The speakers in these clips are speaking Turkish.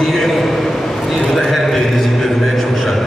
Dear, to the happy this pilgrimage Ocean.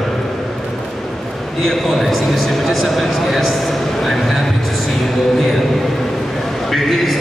Dear colleagues, industry participants, guests, I'm happy to see you all here. Bildiğiniz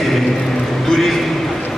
turizm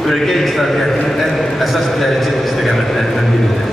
bölge istatistikten esas derece istikametlerden biridir.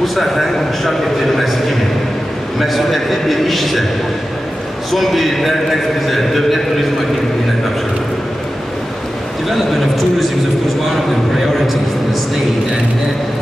Bu sahnenin şart edilmesi gibi mesuliyetli bir iş ise son birimler nefsize devlet turizm hakimliğine kapsılır. Development of tourism is of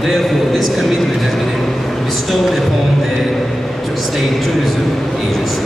therefore this commitment has been bestowed upon the state tourism agency.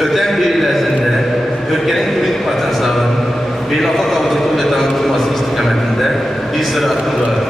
Ötən bir il ərzində ölkənin turizm potensialının beynəlxalq auditoriyaya tanıtılması istiqamətində bir sıra addımlar.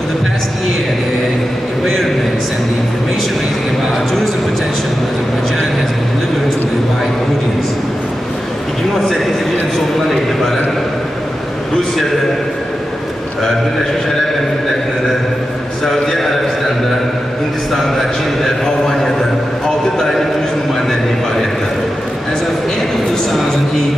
For the past year,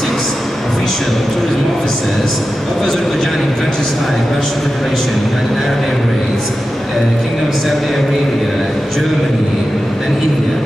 six official tourism officers of Azerbaijan in countries like Russian Federation, United Arab Emirates, uh, Kingdom of Saudi Arabia, Germany, and India.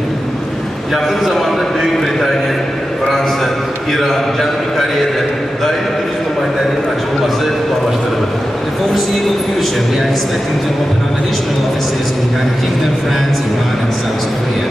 Yakın zamanda Büyük Britanya, Fransa, İran, Canubi Kore'de daimi turizm nümayendeliğinin açılması. In the foreseeable future, we are expecting to open up additional offices in the United Kingdom, France, Iran, and South Korea.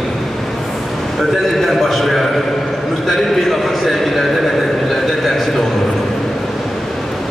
İldən başlayarak və tədbirlərdə təmsil olunur.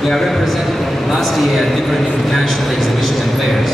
We are represented last year at different international exhibitions and fairs.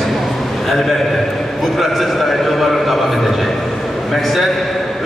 Əlbəttə, bu proses daimi olaraq davam edəcək. Məqsəd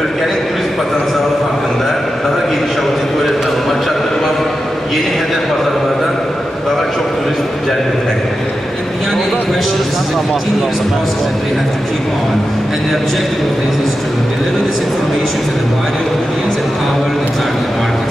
ölkənin turizm potensialı haqqında daha geniş auditoriya məlumat çatdırmaq, yeni hədəf bazarlardan daha turist cəlb etməkdir. And beyond any questions, this is a continuous process that we have to keep on. And the objective of this is to deliver this information to the wider audience and power the target markets.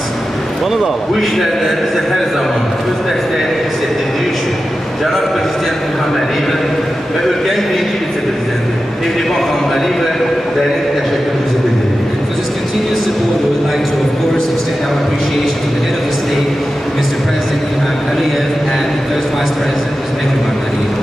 Bana da al. Bu işlərdə bizə hər zaman öz dəstəyini hiss etdirdiyi üçün Cənab Prezident İlham Əliyevə və ölkənin birinci vitse-prezidenti Mehriban xanım Əliyevə dərin təşəkkürümüzü bildiririk. For this continuous support, we would like to, of course, extend our appreciation to the head of the state, Mr. President Ilham Aliyev, and the first Vice President, Ms. Mehriban Aliyev.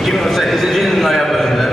2018 yılın noyabrında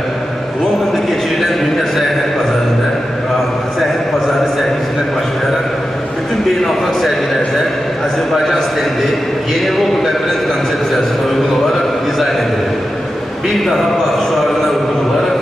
London'da geçirilen Dünya Seyahat Pazarı'nda Seyahat Pazarı sergisinden başlayarak bütün beynəlxalq sergilerde Azerbaycan stendi yeni logo ve brand konsepsiyasına uygun olarak dizayn edildi. Bir daha bak şuarına uygun olarak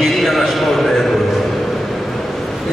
yeni yanaşma ortaya koydu.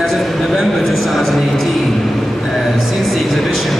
As of November 2018, uh, since the exhibition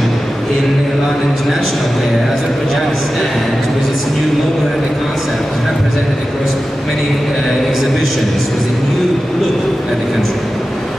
in London International Fair, Azerbaijan stand with its new logo and the concept represented across many uh, exhibitions with a new look at the country.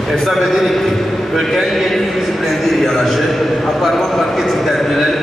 Hesap edirik ki ülkenin yeni brendi yanaşı apartman özelleşmesini verecek.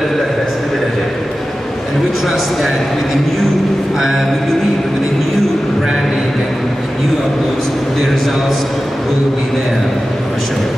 And we trust that with the new, uh, we believe with the new branding and the new uploads, the results will be there for sure.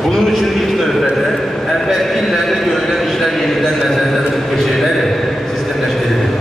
Bunun için ilk növbədə əvvəlki illərdə görülən işlər yenidən nəzərdən keçirilərək sistemləşdirilir.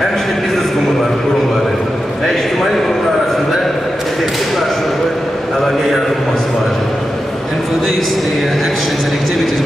Həmçinin biznes qurumları, qurumları və ictimai qurumlar arasında effektiv qarşılıqlı əlaqə yaradılması vacibdir. And for this, the actions and activities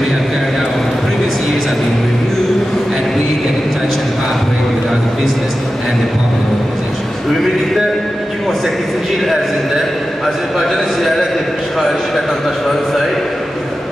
business and the public organizations. Ümumilikdə 2018-ci il ərzində Azərbaycanı ziyarət etmiş xarici vətəndaşların sayı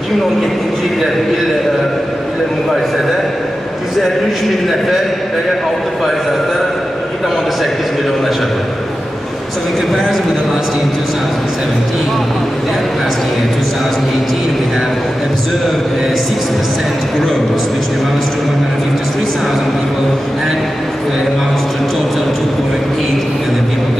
2017-ci illə illə, illə müqayisədə 153 min nəfər və ya 6 faiz artaraq 2,8 milyona çatır. So in comparison with the last year, 2017, that past year, 2018, we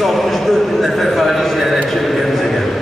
364 min nəfər xarici ziyarətçi ölkəmizə gəldi.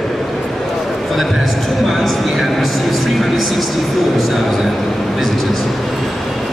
For the past two months, we have received 364,000 visitors.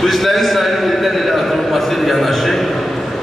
Turistlərin sayının ildən ilə yanaşı,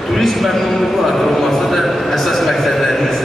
turist məmnunluğu artırılması da əsas məqsədlərimiz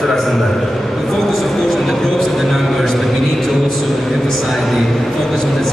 sırasındadır. We focus, of course, on the growth of the numbers, but we need to also emphasize the focus on the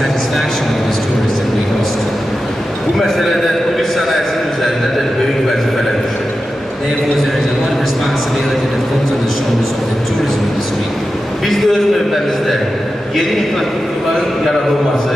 göz önlerimizde yeni infrastrukturların yaratılması,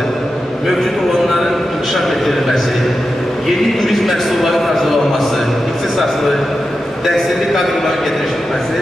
mevcut olanların inkişaf ettirilmesi, yeni turizm məhsullarının hazırlanması, ixtisaslı, dərsli kadroların getirilmesi,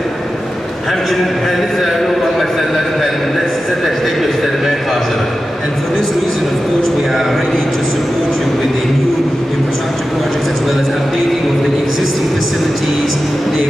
həmçinin əlli zərərli olan məsələlərin təlimində sizə dəstək göstərməyə hazırıq. And for this reason, of course, we are ready to support you with the new infrastructure projects as well as updating of the existing facilities, the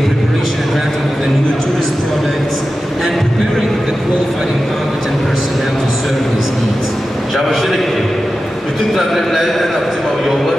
ən optimal yolla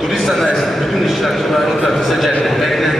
turist sənayesinin bütün iştirakçılarını prosese cəlb etməklə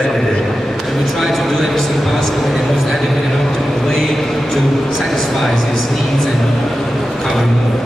əldə edək. And we try to do everything possible in the most adequate and optimal way to satisfy these needs and cover more.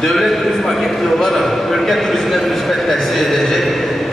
Dövlət turizm agentliyi olaraq bölgə turizminə müsbət təsir edəcək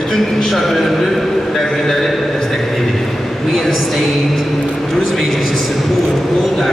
bütün inkişaf yönümlü tədbirləri dəstəkləyirik. We as state tourism agencies support all directions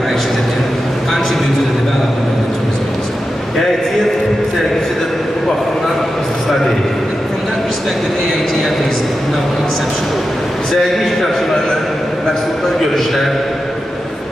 görüşler,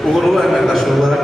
uğurlu əməkdaşlıqlar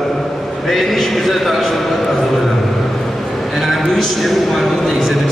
və yeni iş güzel danışıqlar arzu edirəm. And I wish everyone who takes the